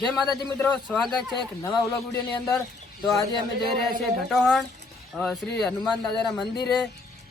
જય માતાજી મિત્રો સ્વાગત છે એક નવા વ્લોગ વિડીયોની અંદર. તો આજે અમે જઈ રહ્યા છીએ ઢટોહણ શ્રી હનુમાન દાદાના મંદિરે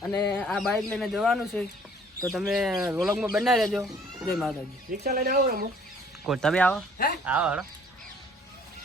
અને આ બાઇક લઈને જવાનું છે. તો તમે વ્લોગમાં બનાવી રહેજો. જય માતાજી. રિક્ષા લઈને આવો અમુક. કોઈ તમે આવો? હે? આવો હળો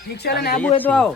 રિક્ષા લઈને આવું હોય તો આવો.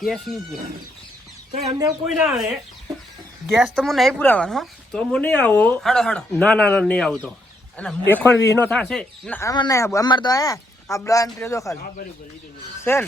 ગેસ નહીં પૂરા. કઈ અમને કોઈ ના આવે ગેસ તો મને નહીં પુરાવાનો હો. તો હું નહીં આવો. હડો હડો. ના ના ના નહીં આવું તો. અને એખણ વીસ નો થશે. ના આમાં નહીં આવું. અમારે તો આયા. આ બ્લાન રેજો. ખાલી સેન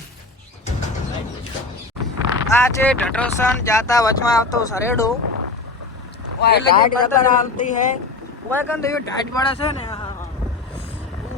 આ છે ઢટોસન જાતા વચમાં આવતો સરેડો એટલે આવતી હે. વાય તો એ ઢાટ પડે છે ને હા, હા.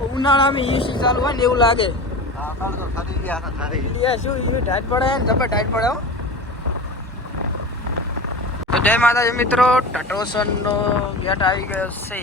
ઉનાળામાં એસી ચાલુ હોય ને એવું લાગે. તો જય માતાજી મિત્રો ટટોસન નો ગેટ આવી ગયો છે.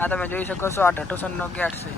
આ તમે જોઈ શકો છો આ ટટોસન નો ગેટ છે.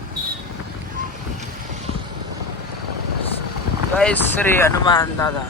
જય શ્રી હનુમાન દાદા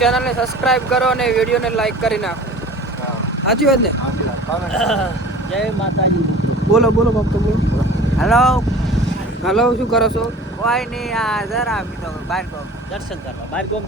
ચેનલને સબસ્ક્રાઇબ કરો અને વિડીયોને લાઈક કરી નાખો. સાચી વાત ને? જય માતાજી. બોલો બોલો બાપ તો બોલો. હલો હેલો શું કરો છો? કોઈ નહીં આ જરા આવી તો બાર ગોમ. દર્શન કરવા બાર ગોમ?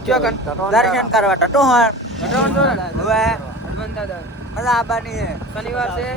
દર્શન કરવા ટટોહણ ને? હવે હનુમાન દાદા મજા આવવાની છે. શનિવાર છે.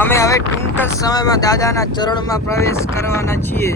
અમે હવે ટૂંક જ સમયમાં દાદાના ચરણમાં પ્રવેશ કરવાના છીએ.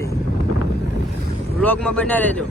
વ્લોગમાં બન્યા રહેજો.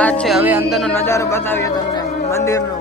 આ છે હવે અંદરનો નજારો બતાવીએ તમને. મંદિરનો.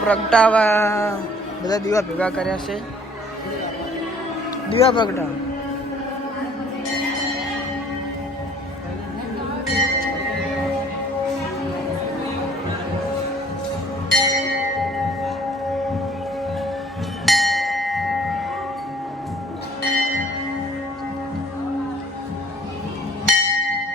પ્રગટાવા બધા દીવા ભેગા કર્યા છે દીવા પ્રગટાવા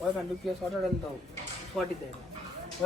ઓય કાન રૂપિયો સોટાડે ને તો સોટી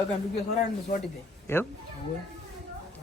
કાન રૂપિયો સોટાડે ને તો સોટી દે. એવું?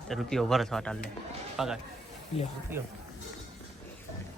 તો રૂપિયો વરસ વાટાલ લે. પગાર. લે રૂપિયો.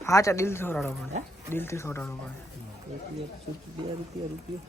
હા ચા દિલથી સોટાડો પડે દિલથી સોટાડો પડે એક બે પછી બે રૂપિયા રૂપિયો.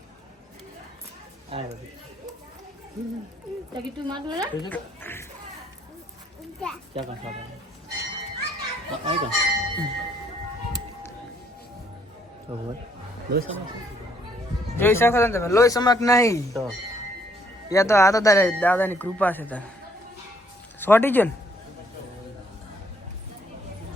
આ રૂપિયો ક્યાં કાં સ્વાગત આઈ કાં તો હોય જોઈ શકો તમે લોહી સમક નહીં. તો? યા તો આ તો તારે દાદાની કૃપા છે તારે. સોટી જો ને.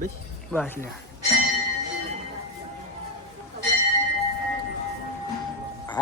બસ. લે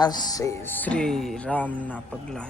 આ શ્રી રામના પગલા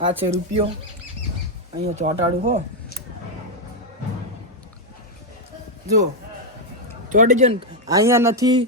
આ છે રૂપિયો. અહીંયા ચોટાડું હો. જો ચોટી જો અહીંયા નથી.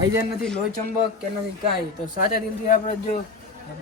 અહીંયા નથી લોહી ચંબક કે નથી કાંઈ. તો સાચા દિલથી આપણે જો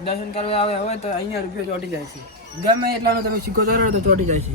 દર્શન કરવા આવે હોય તો અહીંયા રૂપિયો ચોટી જાય છે. ગમે એટલાનો તમે સિક્કો ચડાવો તો ચોટી જાય છે.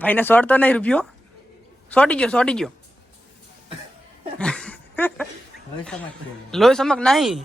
ભાઈને સોટતો નહીં રૂપિયો? સોટી ગયો સોટી ગયો. લોહી સમક નહીં.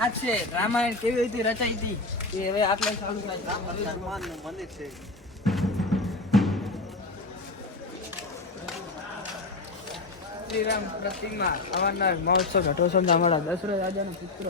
આ છે રામાયણ કેવી રીતે રચાઈ હતી? એ હવે આટલા સારું થાય શ્રીરામ પ્રતિમા અમરનાથ મહોત્સવ ઘટોત્સવ અમારા દશરથ રાજાનો પુત્ર.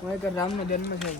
હું રામનો જન્મ છે.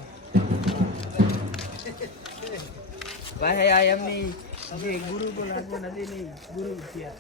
ભાઈ, આ એમની જે ગુરુ તો નદીની ગુરુ થયા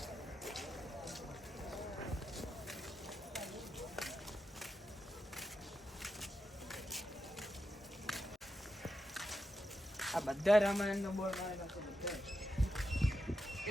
આ બધા રામાયણ નો બોર્ડ મારેલા છે. બધા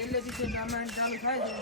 પહેલેથી જે રામાયણ ચાલુ થાય છે.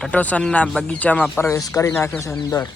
ટટોસનના બગીચામાં પ્રવેશ કરી નાખે છે અંદર.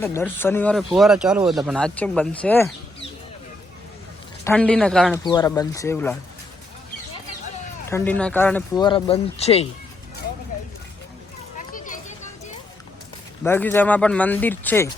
દર શનિવારે ફુવારા ચાલુ હતા પણ આજ બંધ છે ઠંડીના કારણે ફુવારા બંધ છે એવું લાગે. ઠંડીના કારણે ફુવારા બંધ છે. બગીચામાં પણ મંદિર છે.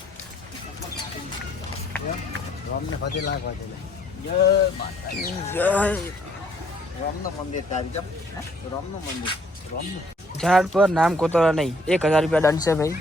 ઝાડ પર નામ કોતરા નહીં. એક હજાર રૂપિયા દંડ છે ભાઈ.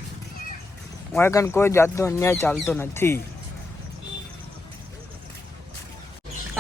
મારે કોઈ જાતનો અન્યાય ચાલતો નથી.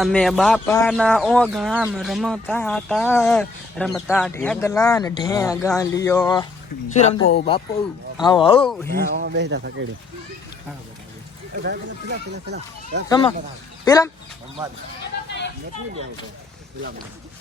અમે બાપાના ઓગામ રમતા હતા. રમતા ઢેગલા ને ઢેગા લ્યો શું રમતો? બાપુ આવો આવો. આમાં બેસી પેલા પેલા પેલા રમો. પેલા?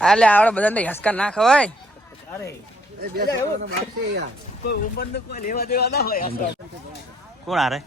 આલે આવડે બધાને હસકા ના ખવાય. એ બે છોકરાનો બાપ છે યાર કોઈ ઉંમરને કોઈ લેવા દેવા ના હોય કોણ આરે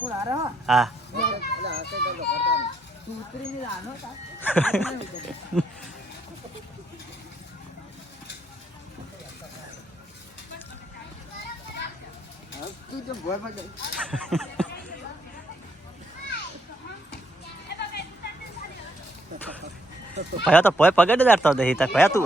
કોણ આરે હા. ભયા તો ભય પગડ દાડતો નથી તાર ભયા તું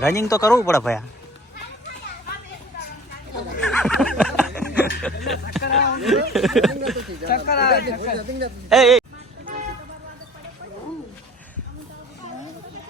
રનિંગ તો કરવું પડે ભયા ચક્કર આવે ચક્કર એ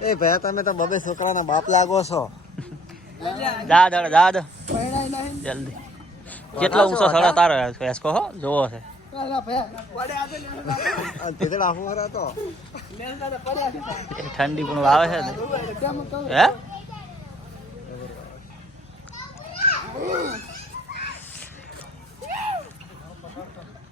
એ ભાઈ તમે તો બબે છોકરાના બાપ લાગો છો. દાદ દડ જલ્દી. કેટલો ઊંચો સળો તારો એસકો હો? જોવો છે. ઠંડી પણ આવે છે હે?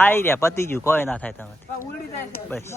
આઈ રહ્યા પતી ગયું કોઈ ના થાય તમે આ ઉલડી જાય છે. બસ. એ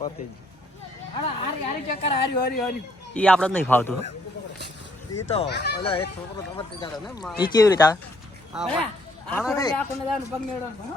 પતિ હારી ઈ આપણે જ નહીં ફાવતું એ ઈ તો ઓલા એક છોકરો ખબરથી ને? ઈ કેવી રીતે આવે?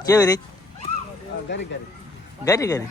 કેવી રીત? ગરી ગરી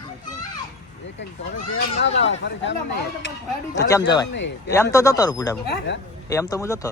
તો કેમ જવાય? એમ તો જતો રહું? એમ તો હું જતો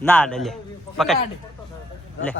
ના તમારે પકડી. લે.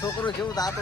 છોકરો જેવું દાંતો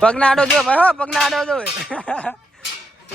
પગના આડો જો ભાઈ હો પગના આડો જો. એ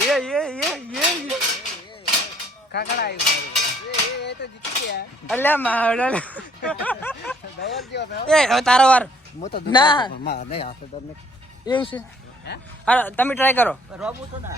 એ એ એ કાકડા આવ્યું અલ્યા માવડા. એ હવે તારો વાર. ના. એવું છે? તમે ટ્રાય કરો. રોબું તો ના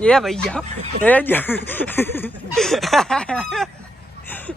એ ભાઈ જાઓ એ જા.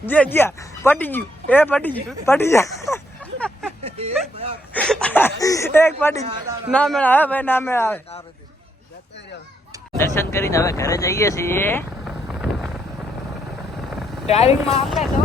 જે જ્યા પટી ગયું. એ પટી ગયું. પટી જા એક પટી ગયું. ના મેળ આવે ભાઈ ના મેળ આવે. દર્શન કરીને હવે ઘરે જઈએ છીએ. ડ્રાઇવિંગમાં આપણે તો.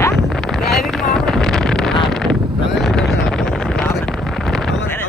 હે? ડ્રાઇવિંગમાં આપણે.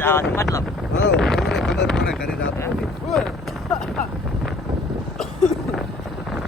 હા. મતલબ. હઉ, તમને ખબર પડે ઘરે રાત નથી.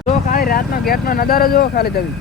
જો ખાલી રાતનો ગેટનો નજારો જોવો ખાલી તમે.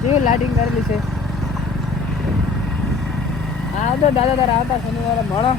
કેવી લાઇટિંગ કરેલી છે? આ તો દાદા તારા આવતા શનિવારે મળો